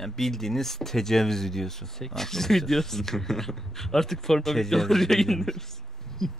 Yani bildiğiniz tecavüz videosu. Seks arkadaşlar. videosu. Artık porno Tecavüz videoları videosu. yayınlıyoruz.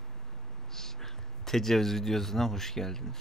Tecavüz videosuna hoş geldiniz.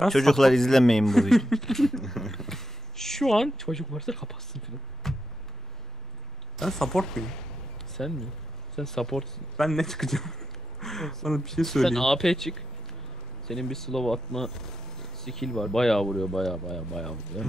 Ben Çocuklar izlemeyin bu videoyu. Şu an çocuk varsa kapatsın film. Ben support muyum? Sen mi? Sen supportsun. Ben ne çıkacağım? Bana bir şey Sen söyleyin. AP çık. Senin bir slow atma skill var. Bayağı vuruyor, bayağı bayağı bayağı vuruyor.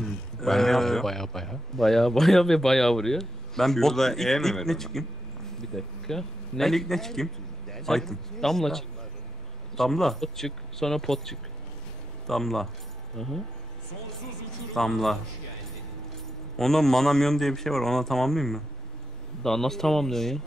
Ben ne Ee, yapıyor? Baya baya. Bayağı bayağı ve bayağı vuruyor. Ben bot Şurada ilk, E mi ilk ne ben? çıkayım? Bir dakika. Ben Ne? ilk ne çıkayım? Item. damla çık. Damla. Pot çık. Sonra pot çık. Damla. Hı hı. Damla. Onun manamyon diye bir şey var. Ona tamamlayayım mı? Daha nasıl tamamlıyor ya?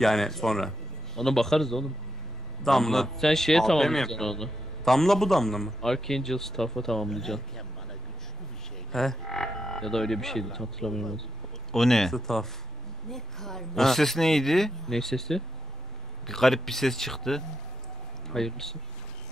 Yani sonra. Ona bakarız oğlum. Damla. Sen şeye AP mi tamamlayacaksın onu. Damla bu damla mı? Archangel Staff'a tamamlayacaksın. He. Ya da öyle bir şeydi hatırlamıyorum. O ne? Staff. Ne O. Ha. ses neydi? Ne sesi? Bir garip bir ses çıktı. Hayırlısı.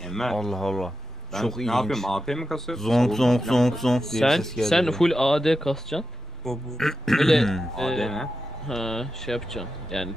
Enver. Allah Allah. Ben Çok ne ilginç. yapıyorum? AP mi kasıyorsun? Zonk zonk zonk zonk diye Sen bir ses geldi. sen ya. full AD kasacaksın. Bu bu. Böyle AD e, ne? ha şey yapacaksın. Yani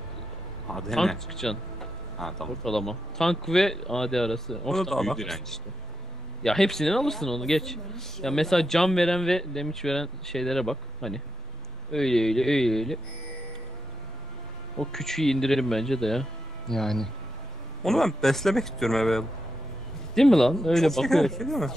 AD ne? tank çıkacaksın Ha tamam. ortalama. Tank ve AD arası. Onu da al. Büyük direnç. işte. Ya hepsinden alırsın onu geç. Ya mesela can veren ve damage veren şeylere bak. Hani öyle öyle öyle öyle. O küçüğü indirelim bence de ya. Yani. Onu ben beslemek istiyorum eve. Değil mi lan? Öyle Çok bakıyor. şey değil mi?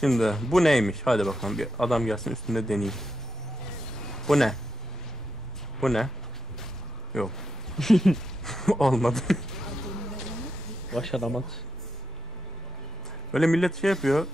Şimdi bu neymiş? Hadi bakalım bir adam gelsin üstünde deneyeyim. Bu ne? Bu ne? Yok. Olmadı. Baş alamat. Böyle millet şey yapıyor.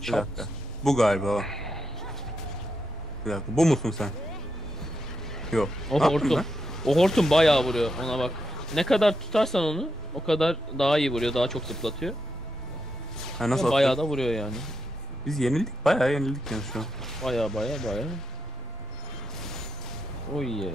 Bir Şap. dakika. Bu galiba o. Bir dakika. Bu musun sen? Yok. O Ne yaptın hortum. lan? O hortum bayağı vuruyor ona bak. Ne kadar tutarsan onu o kadar daha iyi vuruyor, daha çok zıplatıyor. Ha, nasıl bayağı da vuruyor yani. Biz yenildik. Bayağı yenildik yani şu an. Bayağı bayağı bayağı. Oy yeah.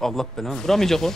Allah belanı. Vuramayacak o.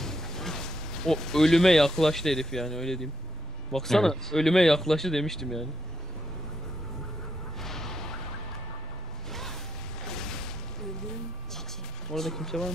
O ölüme yaklaştı herif yani öyle diyeyim. Baksana Evet. ölüme yaklaştı demiştim yani. Orada kimse var mı?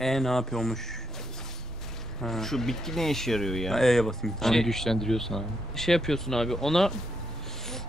E ne yapıyormuş? Ha. Şu bitki ne işe yarıyor ya? Ben E'ye basayım. tane. Şey- Onu güçlendiriyorsun abi. Şey yapıyorsun abi ona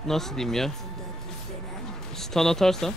nasıl diyeyim ya? Stun atarsan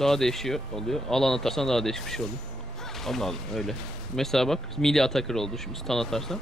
daha değişiyor oluyor. Alan atarsan daha değişik bir şey oluyor. Allah Allah. Öyle. Mesela bak melee attacker oldu şimdi stun atarsan.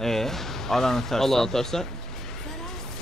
Ee, alan atarsan. Alan atarsan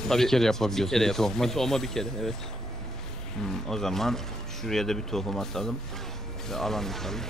tabii bir kere bir yapabiliyorsun. kere Bir yap. tohuma. Bir tohuma bir kere evet. Hmm, o zaman şuraya da bir tohum atalım. Ve alan atalım.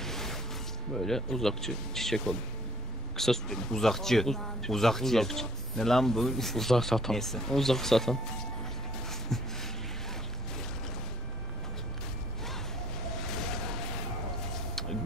Böyle uzakçı çiçek olur. Kısa süreli. Uzakçı. Uz- Uzakçı. Uzakçı. Ne lan bu? Uzak satan. Neyse. Uzak satan.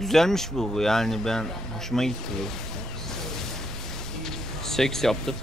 Güzelmiş bu, bu yani ben hoşuma gitti bu. Seks yaptık.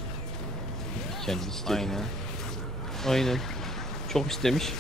Kendi istedi. Aynen. Aynen. Çok istemiş.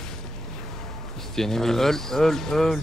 İsteyene Ha, verir. Öl öl öl.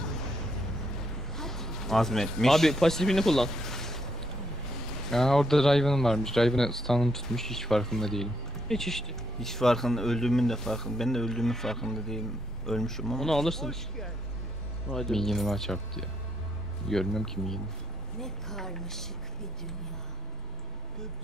Azmetmiş. Abi pasifini kullan. Aa, orada Riven'ın varmış. Riven'ı stun'ını tutmuş. Hiç farkında değilim. Hiç işte. Hiç farkında, öldüğümün de farkında. Ben de öldüğümün farkında değilim. Ölmüşüm ama. Onu alırsınız. Hadi. Minion'ıma çarptı ya. Görmüyorum ki Minion'ı. ne karmaşık bir dünya.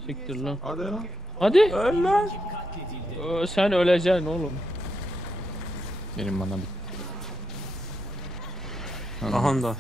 Siktir lan. Hadi lan. Hadi. Öl lan. Ee, sen öleceksin oğlum. Benim bana bir... Aha da.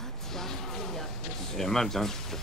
Enver can çıktı.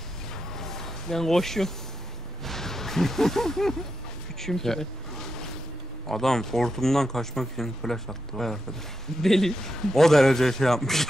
Ben koşuyorum. Küçüğüm ki ben. Adam hortumdan kaçmak için flash attı. Vay arkadaş. Deli. O derece şey yapmış.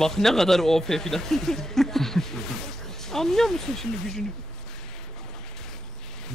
Bak ne kadar OP filan. Anlıyor musun şimdi gücünü?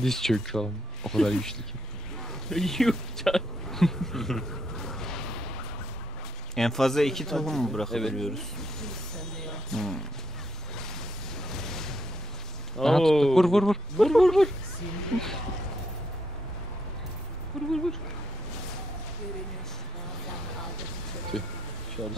Diz çök falan. O kadar güçlü ki. Yuh can. En fazla iki tohum mu bırakabiliyoruz? Hmm. Aha, tuttu. Oo. Vur vur vur. Vur vur vur. Vur vur vur.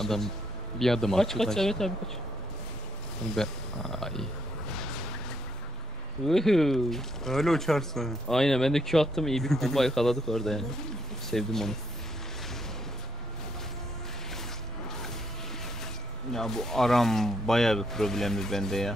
Adam bir adım Kaç attı. kaç kaç. evet abi kaç. Ben... Aa iyi. Woohoo. Öyle uçarsın. Aynen ben de Q attım iyi bir combo yakaladık orada yani. Sevdim onu. Ya bu aram baya bir problemli bende ya.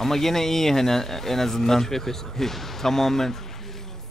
Ama gene iyi en, en azından. Kaç FPS? Tamamen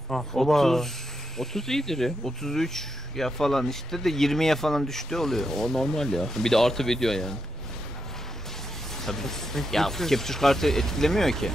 Ah baba. 30 30 iyidir ya. 33 ya falan işte de 20'ye falan düştü oluyor. O normal ya. Bir de artı video yani. Tabii. Ya capture kartı etkilemiyor ki.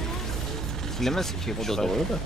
Etkilemez ki O capture da kartı. doğru da.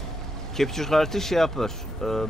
Capture kartı şey yapar. ım,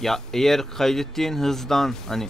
ya eğer kaydettiğin hızdan hani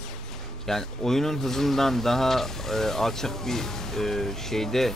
yani oyunun hızından daha e, alçak bir e, şeyde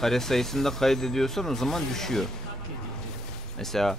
kare sayısında kaydediyorsan o zaman düşüyor. Mesela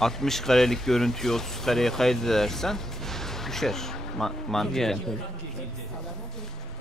60 karelik görüntüyü 30 kareye kaydedersen düşer. Ma mantıken.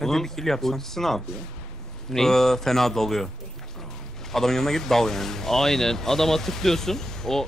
Yani bir kill yapsam. Ultisi ne yapıyor? Ne? Ee, fena dalıyor. Adamın yanına git dal yani. Aynen. Adama tıklıyorsun. O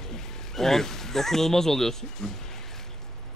o an dokunulmaz oluyorsun.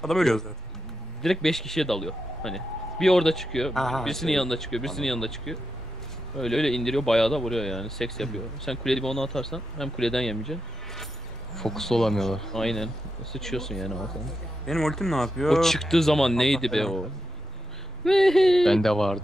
Adam ölüyor zaten. Direkt 5 kişiye dalıyor. Hani bir orada çıkıyor, Aha, birisinin şey. yanında çıkıyor, birisinin yanında çıkıyor. Öyle öyle indiriyor, bayağı da vuruyor yani. Seks yapıyor. Sen kule dibi onu atarsan hem kuleden yemeyeceksin. Fokus olamıyorlar. Aynen. Sıçıyorsun yani ortadan. Benim ultim ne yapıyor? O çıktığı zaman neydi be o? Bende vardı.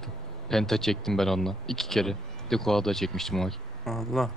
Penta çektim ben onunla. iki kere. Bir de koala çekmiştim o. Allah.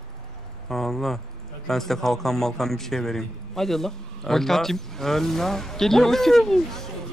Allah. Ben size kalkan malkan bir şey vereyim. Hadi la. Öl Ulti la. atayım. Geliyor ulti.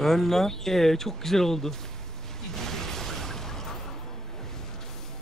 Öl la. Ee, çok güzel oldu.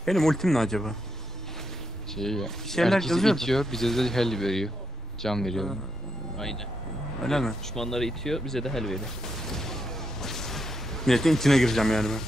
Benim ultim ne acaba? Şey ya. Bir şeyler herkesi yazıyordu. itiyor, bize de hell veriyor. Can veriyor. Aynen. Öyle mi? Düşmanları itiyor, bize de hel veriyor. Milletin içine gireceğim yani ben.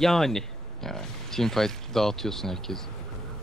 Yani. Yani team fight dağıtıyorsun herkes.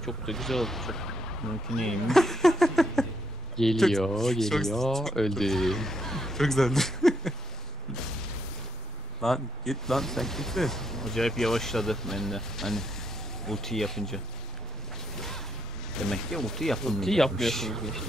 Çok da güzel oldu. Çok. Mümkün neymiş? Geliyor, geliyor, öldü. Çok güzeldi. lan git lan sen kimsin? Acayip yavaşladı bende. Hani ulti yapınca. Demek ki ulti yapılmıyor. Ulti yapmıyorsunuz gençler.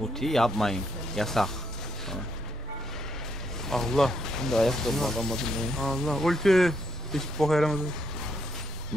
Ulti yapmayın. Yasak. Allah. Şimdi ayakkabımı alamadım ya. Allah ulti. Hiç boka yaramadı.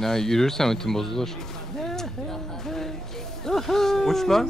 Ya yürürsen ultim bozulur. Uç lan.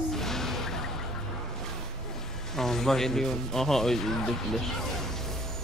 Allah. Geliyorum. Aha öldürdüler.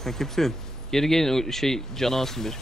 Sen kimsin? Geri gelin o şey canı alsın bir.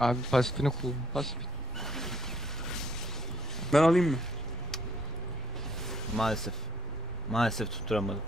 Abi pasifini kullan. Pasif. Ben alayım mı? Maalesef. Maalesef tutturamadım.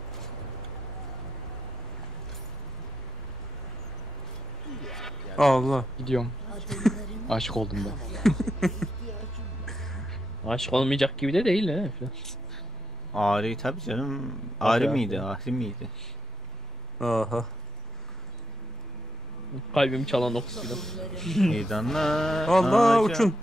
Allah. Gidiyorum. Aşık oldum ben. Aşık olmayacak gibi de değil he. Ari tabii canım. Ari Ari, miydi? Ahri miydi? Aha. Kalbimi çalan o kız filan. Meydanlar. Allah ağaca- uçun.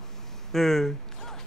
Ee,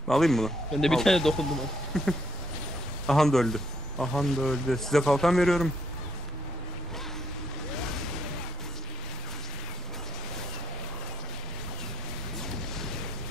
alayım bunu. Ben de bir Al. tane dokundum. Ahan da öldü. Ahan da öldü. Size kalkan veriyorum.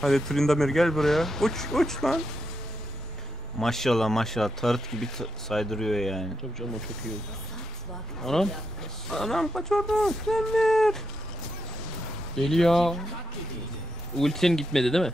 Hadi Trindamir gel buraya. Uç uç lan. Maşallah maşallah tarıt gibi saydırıyor yani. Tabii canım o çok iyi oldu. Anam Anam kaç oradan. Trindamir. Geliyor. ultin gitmedi değil mi?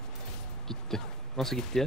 Gitti. Nasıl gitti ya?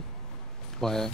Baya.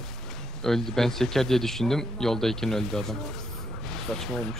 Öldü. Ben seker diye düşündüm. Yoldayken öldü adam. Saçma olmuş.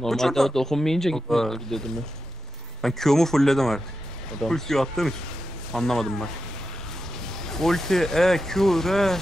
Normalde o dokunmayınca gitmedi dedim ben. Ben Q'mu fullledim artık. Adam. Full Q attığım için. Anlamadım bak. Ulti, E, Q, R,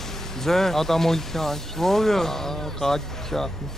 Z. Adam ulti aç. Ne oluyor? Aa, kaç atmış.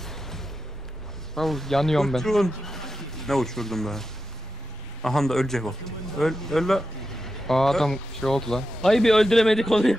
Al, yanıyorum ben. Uçun. Ne uçurdum be. Ahan da ölecek o. Öl, öl la. Aa adam şey oldu lan. Ay bir öldüremedik onu ya.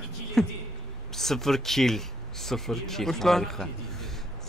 Sıfır kill. Sıfır kill. Hoş lan. Harika.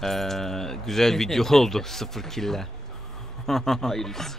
Ee, güzel video oldu. Sıfır killer. Hayırlısı.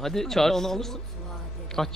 Hadi çağır onu alırsın. Kaç.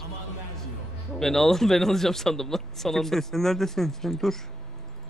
Ben al ben alacağım sandım lan. Son anda. Sen neredesin? Sen dur.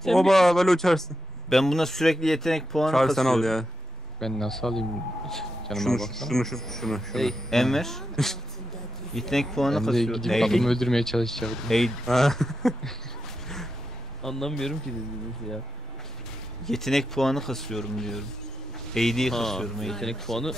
Sen Oba böyle uçarsın. Ben buna sürekli yetenek puanı Çağır sen al ya. Ben nasıl alayım? Canıma Şunu, baksana. şunu, şunu, şunu, şunu. Hey. Enver. altında Yetenek puanı Ben de kasıyor. gidip Hey, adamı öldürmeye çalışacaktım. hey. Anlamıyorum ki dediğiniz ya. yetenek puanı kasıyorum diyorum. AD Ha, kasıyorum AD. yetenek puanı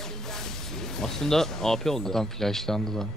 aslında AP oldu. Adam flashlandı lan.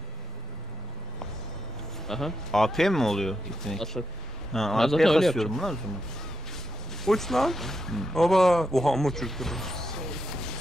Aha. AP mi oluyor yetenek? Atak. Ha, AP zaten öyle kasıyorum lan o zaman. Uç lan. Baba. Oha ama uçurdu.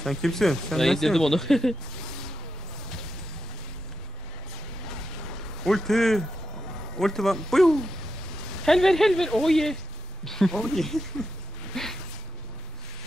Sen kimsin? Sen Ben nesin? onu. Ulti. Ulti lan. Buyu. Hel ver hel ver. Oh yeah.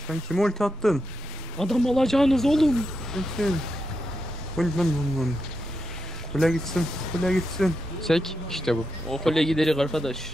Sen kime ulti attın? Adam olacağınız oğlum. Kimsin? Vın vın vın vın. Kule gitsin. Kule gitsin. Sek işte bu. O kule giderik arkadaş.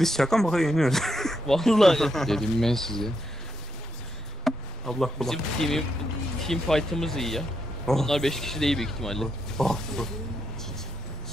Biz şaka maka yeniyoruz. Vallahi Dedim ben size. Allah Allah. bizim team, team fight'ımız iyi ya. Oh. Onlar 5 kişi de iyi büyük ihtimalle. Oh, oh.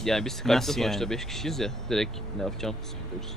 Yani biz Skype'da Nasıl sonuçta yani? 5 kişiyiz ya. Direkt ne yapacağımızı biliyoruz.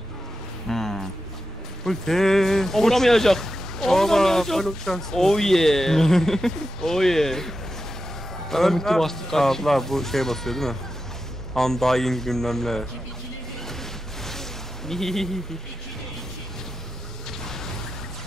Hmm. Ulti. O vuramayacak. O vuramayacak. Oh yeah. oh yeah. Adam ulti bastı kaç. Allah bu şey basıyor değil mi? Undying bilmem ne.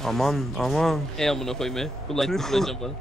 Aman aman. Ey amına koyma. Blind vuracağım bana.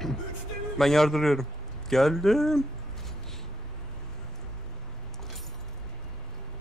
Ben yardırıyorum. Geldim.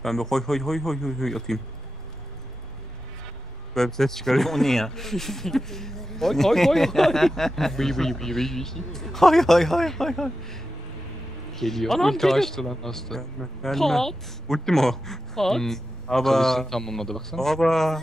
Ben bir hoy hoy hoy hoy hoy hoy atayım. Böyle bir ses çıkarıyor. o ne ya? Koy koy koy koy. Bıy bıy bıy bıy. hay hay hay hay hay. Geliyor. Anam Ulti geliyor. açtı lan hasta. gelme gelme. Pat. Ulti mi o? Pat. Hmm, Aba. Kılıçını tamamladı baksana. Aba.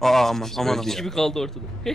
Aa aman aman aman. Gibi kaldı ortada.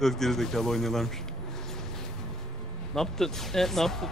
Öz gerizekalı oynuyorlarmış. Ne yaptın? E, ne yaptın?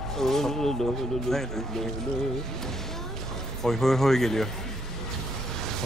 Hoy hoy hoy geliyor.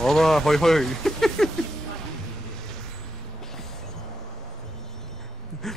Aba hoy hoy.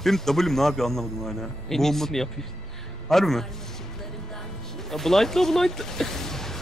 Benim W'm ne yapıyor anlamadım hala. En iyisini yapıyor. Harbi mi? Ya blind'la.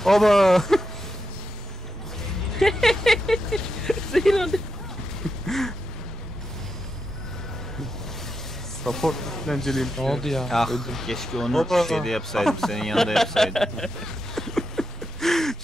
Aba. Zehir aldı. Support eğlenceliyim. Ne oldu ya? Ah keşke onu Baba. şeyde yapsaydım senin yanında yapsaydım.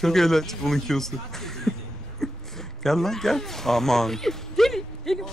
Çok eğlenceli bunun Q'su. gel lan gel. Aman. Deli. Deli var.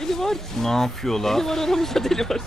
Deli var. ne yapıyor la? Deli var aramızda deli var.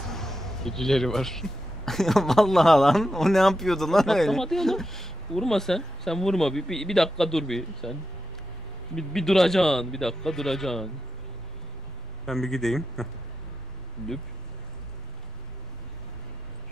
Geceleri var. Vallahi lan o ne yapıyordu lan öyle? Patlamadı ya lan. Vurma sen. Sen vurma. Bir, bir, bir dakika dur bir. Sen. Bir, bir duracaksın. Bir dakika duracaksın. Ben bir gideyim. Lüp.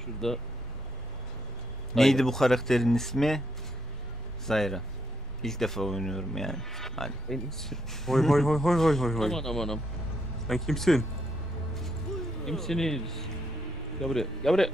Şurada. Neydi bu karakterin ismi? Zayra. İlk defa oynuyorum yani. Hadi. En iyisi. Hoy hoy hoy hoy hoy hoy hoy. Aman aman aman. Sen kimsin? Kimsiniz? Gel buraya. Gel buraya.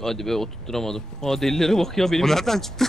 Hadi be oturtturamadım. Aa delilere bak ya benim O nereden çıktı?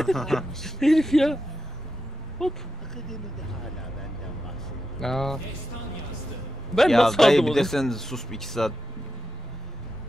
herif ya. Hop. Aa, Ben ya nasıl dayı aldım bir onu? de sen de sus bir iki saat.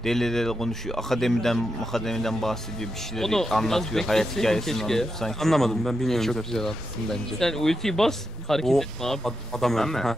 Deli deli konuşuyor. Akademiden akademiden bahsediyor. Bir şeyleri Onu biraz anlatıyor. Hayat hikayesini keşke. anlatıyor. Sanki Anlamadım ben bilmiyorum. çok güzel attın bence. Sen ultiyi bas. Hareket O- etme abi. Ad- adam Ben öldü. mi? Ha.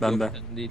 Ben Yok, ben. sen değil.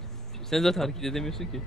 Sen zaten hareket edemiyorsun ki.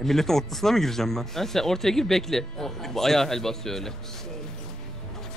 E, milletin ortasına mı gireceğim ben? Ha sen ortaya gir bekle. O ayağı hel basıyor öyle.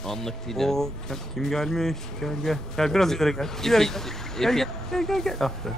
Anlık değil yani. O kim gelmiş? Gel gel. Gel biraz ileri gel. İleri Efe, gel. Gel Efe, gel gel gel. gel. Ah be.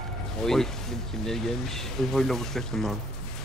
oy, Oy. kimler gelmiş. Hoy hoyla vuracaktım abi.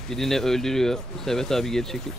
Birini öldürüyor. Sevet abi geri çekil.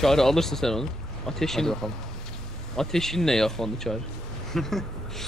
Çağrı alırsın sen onu. Hadi Ateşin, bakalım. ateşinle yak onu Çağrı.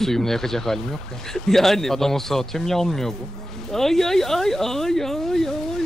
Suyumla yakacak halim yok ya. yani Adam olsa atıyorum yanmıyor bu. bak- ay ay ay ay ay ay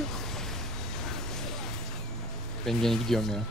Ben gene gidiyorum ya.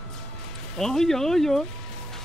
ay ay ay.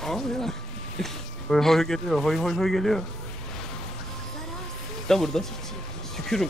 Hoy hoy geliyor. Hoy hoy hoy geliyor. Da burada. Tükürüm.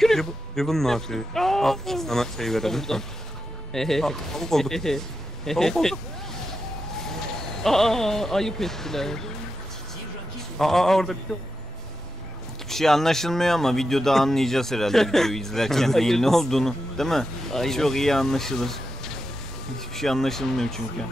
Tükürüm. Ribbon, Ribbon ne yapıyor? Al sana şey verelim. Tavuk olduk. Tavuk olduk. Aa ayıp ettiler. Aa, aa orada bir şey şey anlaşılmıyor ama videoda anlayacağız herhalde videoyu izlerken neyin ne olduğunu. Değil mi? Aynen. Çok iyi anlaşılır. Hiçbir şey anlaşılmıyor çünkü.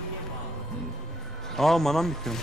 Aa manam bitiyormuş.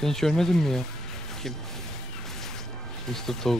Sen hiç ölmedin mi ya? Kim? Mr. Togo.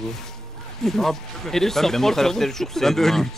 Abi, Herif ben, Ben bu support çok ben de sevdim ha. öleyim.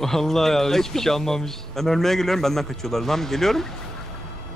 Vallahi ya hiçbir şey almamış. Ben ölmeye geliyorum benden kaçıyorlar. Lan geliyorum.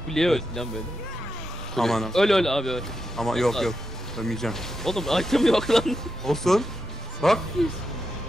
Kuleye öldü lan böyle. Aman aman. Öl öl abi öl. Ama yok yok. Ölmeyeceğim. Oğlum item yok lan. Olsun. Bak.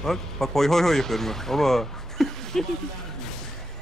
Bak bak hoy hoy hoy yapıyorum bak. Baba.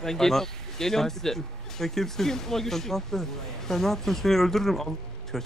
Ben geliyorum. Sen Geliyorum size. Sen kimsin? Kim Sen güçlü. ne yaptın? Sen ne yaptın? Seni öldürürüm. Al. Kaç.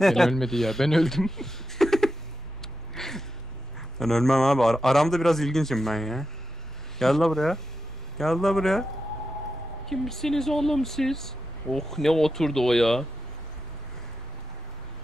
Ben ölmedi ya ben öldüm. Ben ölmem abi. Ar- aramda biraz ilginçim ben ya. Gel la buraya. Gel la buraya. Kimsiniz oğlum siz? Oh ne oturdu o ya.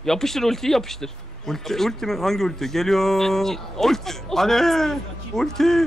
Yapıştır ultiyi yapıştır. Ulti, ulti mi? Hangi ulti? Geliyor. Ulti. Hadi. Ulti.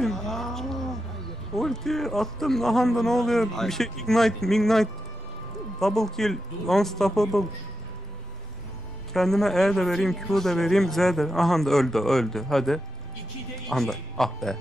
Ulti attım. Aha da ne oluyor? Bir şey ignite, ignite. Double kill. Unstoppable. Kendime E de vereyim, Q de vereyim, Z de. Aha da öldü, öldü. Hadi. Aha da. Ah be.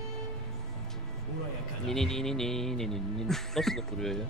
Ni ni ni ni ni ni ni ni. Nasıl da vuruyor ya?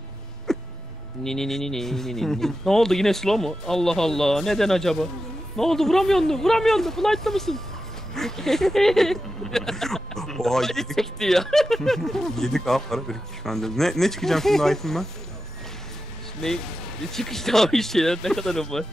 Ni ni ni ni ni ni ni. Ne oldu yine slow mu? Allah Allah neden acaba? Ne oldu vuramıyorsun? Vuramıyorsun? Flight'ta mısın? Oha yedik, çekti ya. yedik abi para birikmiş bende. Ne, ne çıkacağım şimdi item'dan? Ne? Ne çıkışta abi şeyler ne kadarım var?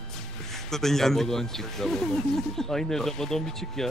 Zaten yendik. Rabadon çık Rabadon. Aynen Rabadon bir çık ya.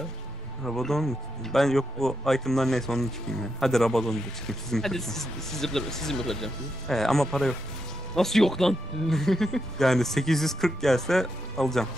Rabadon mu? Ben yok bu item'dan neyse onu çıkayım ya. Hadi Rabadon da çıkayım sizin Hadi takım. siz, sizi, sizi mi kıracağım? He, ama para yok. Nasıl yok lan? Yani 840 gelse alacağım.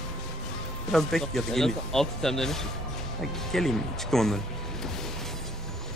Biraz bek ya da geleyim. alt itemlerini çık. Ha, geleyim çıktım onları.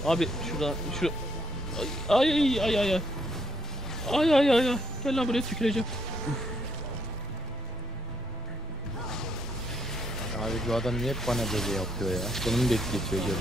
Abi şuradan şu ay ay ay ay ay. Ay ay ay ay. Gel lan buraya tüküreceğim. Abi bu adam niye bana böyle yapıyor ya? Canımı bekletiyor canım.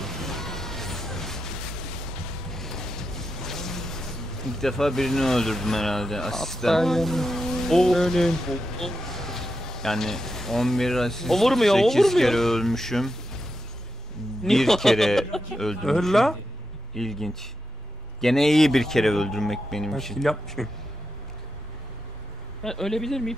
İlk defa birini öldürdüm herhalde asistten. O Ölüm. Yani 11 asist, O vurmuyor, o 8 vurmuyor. kere ölmüşüm. Bir kere öldürmüşüm. Öl la. İlginç. Gene iyi bir kere öldürmek benim Ben için. kill yapmış? Ben ölebilir miyim?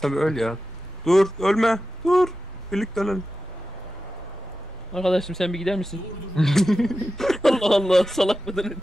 Tabii öl ya. Dur ölme. Dur. Birlikte ölelim. Arkadaşım sen bir gider misin? Allah Allah salak mıdın?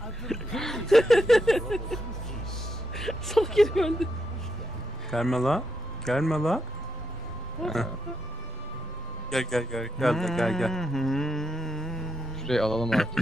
salak herif öldü. Gelme la. Gelme la. Heh. Gel gel gel. Gel de gel gel. Şurayı alalım artık.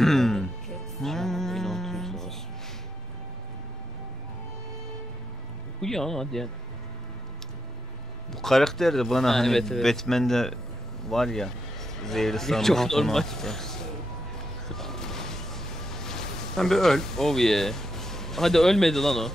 Bu ya hadi yani. Bu karakter de bana Ha, hani evet, evet. Batman'de var ya zehri sarmak Çok normal. Sen bir öl. Oh yeah. Hadi ölmedi lan o.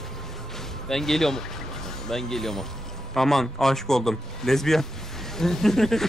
Ben geliyorum. Ben geliyorum. Aman aşık oldum. Lezbiyen.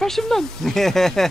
Başımdan.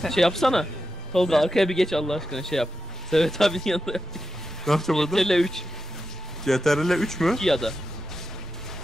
şey yapsana. Tolga arkaya bir geç Allah aşkına şey yap. Sevet abinin yanında yap. Ne yapacağım orada? Tele 3. CTRL 3 mü? 2 ya da.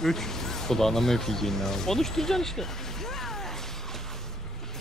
3. Kulağına mı öpeceğin abi? Konuşturacaksın işte.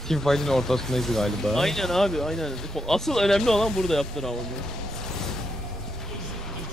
Teamfight'in ortasındaydı galiba. Aynen abi aynen. Asıl önemli olan burada yaptır ama.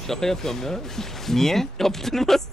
Şaka yapıyorum ya. Niye? Yaptırmaz.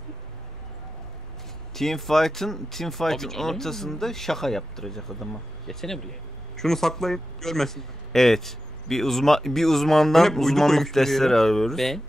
Teamfight'ın Teamfight'ın Tabii canım. ortasında şaka yaptıracak adama. Geçsene buraya. Şunu saklayın. Görmesin. Evet. Bir uzman bir uzmandan uydu koymuş uzmanlık bir dersleri arıyoruz. Ben.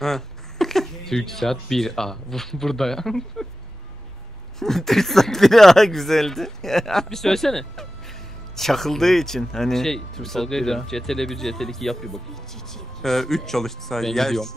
He. Türksat 1A. Bu- Burada ya. Biri daha güzeldi. Bir söylesene. Çakıldığı için hani Şey, biri diyorum. CTL 1, CTL 2 yap bir bak. Ee, 3 çalıştı Ben sadece. Gel. gidiyorum.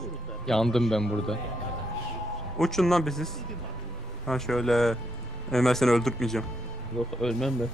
Yandım ben burada. Uçun lan bir siz. Ha şöyle. Ben seni öldürtmeyeceğim. Yok ölmem ben.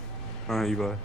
Ha iyi bari.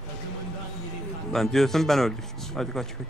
Lan diyorsun ben öldüm. Hadi kaç kaç.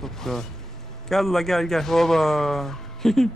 Hoppa. Gel la gel gel. Hoba.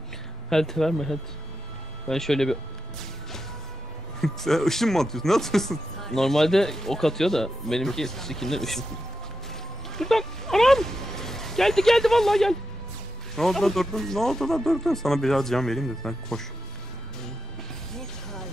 Health verme health. Ben şöyle bir... Sen ışın mı atıyorsun? Ne atıyorsun? Normalde ok atıyor da benimki skin'den ışın. Dur lan anam! Geldi geldi vallahi gel. Ne oldu da durdun? Ne oldu da durdun? Sana biraz can vereyim de sen koş.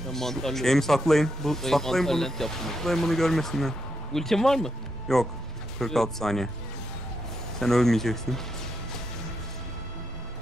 Ben mantarlı... Şeyimi saklayın. Bu saklayın bunu. lent yaptım. Saklayın bunu görmesinler. Ultim var mı? Yok. 46 saniye. Sen ölmeyeceksin.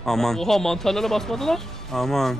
Aman. Oha mantarlara basmadılar. Aman.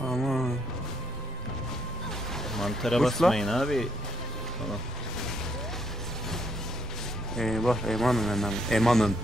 Aman. mantara Uç la. basmayın abi. Eyvah emanın emanın. Emanın.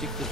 Çıktı.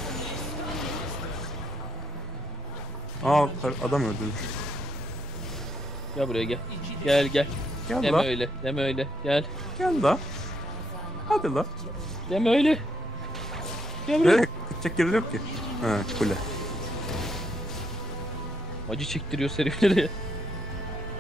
Aa adam öldürmüş. Gel buraya gel. Gel gel. Gel Deme la. öyle. Deme öyle. Gel. Gel la. Hadi la. Deme öyle. Gel buraya. Nereye gidecek yeri yok ki. Ha kule. Acı çektiriyor herifleri.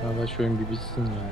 Ya şu oyun bir bitsin ya.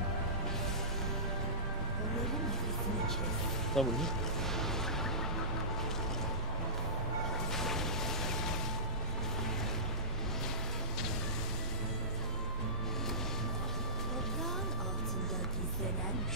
Tamam.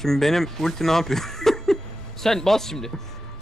Şimdi benim ulti ne yapıyor? Sen bas şimdi.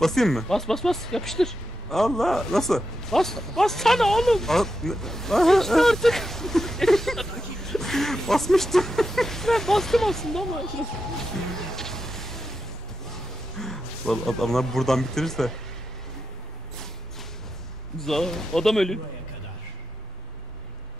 Basayım mı? Bas bas bas. Yapıştır. Allah nasıl? Bas. Bas sana oğlum. Aha, Artık. basmıştım. Ben bastım aslında ama. Lan adamlar buradan bitirirse. Za. Adam ölü.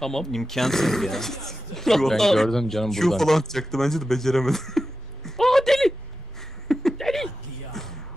Tamam. İmkansız ya. Ben gördüm canım Q buradan. falan atacaktı bence de beceremedi. Aa. Deli.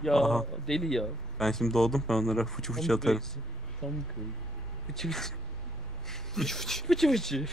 Ya Aha. deli ya. Ben şimdi doğdum ben onlara fıçı fıçı atarım. crazy. Tam crazy. Fıçı fıçı. Fıç fıç. Fıçı fıçı.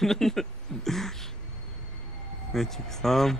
Ne çıksam?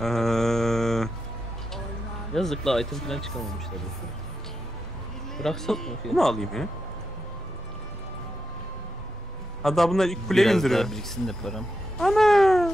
Eee... Yazık la item falan çıkamamışlar. Bıraksak mı Bunu alayım ya. Hatta bunlar ilk kuleye Biraz indiriyor. daha biriksin de param. Ana!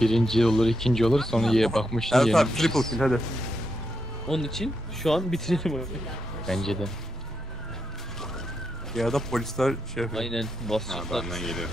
Birinci olur, ikinci olur sonra ye bakmışsın Evet abi yenilmişiz. triple kill hadi. Onun için şu an bitirelim oyunu. Bence de. Ya da polisler şey yapıyor. Aynen basacaklar. geliyor.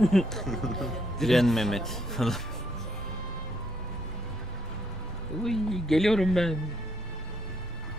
Diren Mehmet falan. Uy geliyorum ben.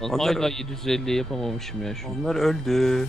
Lan Onlar- hala 750 yapamamışım ya şu. Onlar öldü.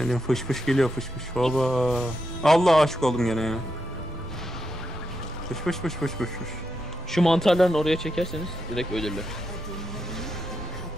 Benim fış fış geliyor fış fış baba. Allah aşık oldum gene ya. Fış fış fış fış fış fış. Şu mantarlarını oraya çekerseniz direkt ölürler.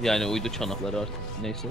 Yani uydu çanakları artık neyse.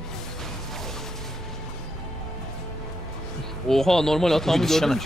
Oha normal hatamı gördün mü?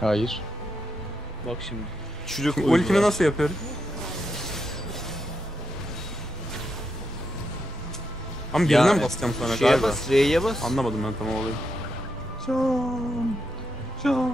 Hayır. Bak şimdi. Uydular. ultimi nasıl yapıyorum? Ama birine mi basacağım sonra Şeye galiba? bas, R'ye bas. Anlamadım ben tam olayı. Can, can.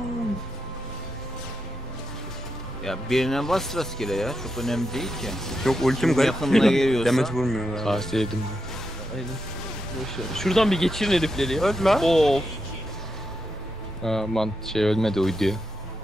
Ya birine bas rastgele ya. Çok önemli değil ki. Yok ultim garip. Yakınına geliyorsa- Damage vurmuyor galiba. Tavsiye Aynen. Boş ver. Şuradan bir geçirin herifleri ya. Öl lan. Of. Ha, man şey ölmedi uyduya.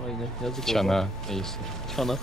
Aynen yazık oldu. Çana neyse. Çanak.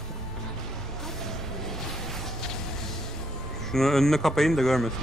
Şunu önüne kapayın da görmesin.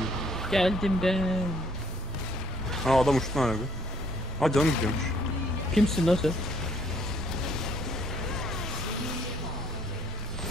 Geldim ben. Ha adam uçtu lan abi. Ha canım gidiyormuş. Kimsin lan sen?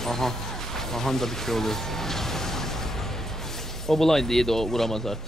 Aha. Aha da bir şey oluyor. O blind diye de o vuramaz artık.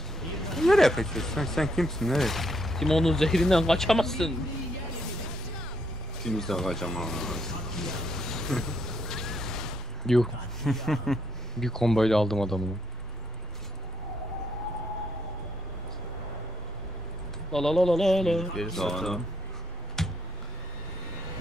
Nereye kaçıyorsun sen? Sen kimsin? Nereye? Timon'un zehrinden kaçamazsın. Kimse kaçamaz. Yuh. bir komboyla aldım adamı. La la la la la la. Geri satalım.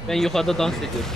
Ben yukarıda dans ediyorum.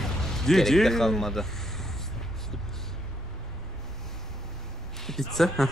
Gerek de GG. kalmadı. Gitse. Heh.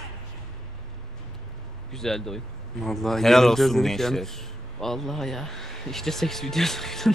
Güzeldi oyun. Vallahi Helal yenileceğiz olsun dedik yani. gençler. Vallahi ya. İşte seks videosu.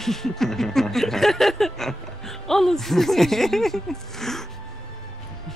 Alın size seks videosu.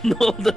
ne oldu?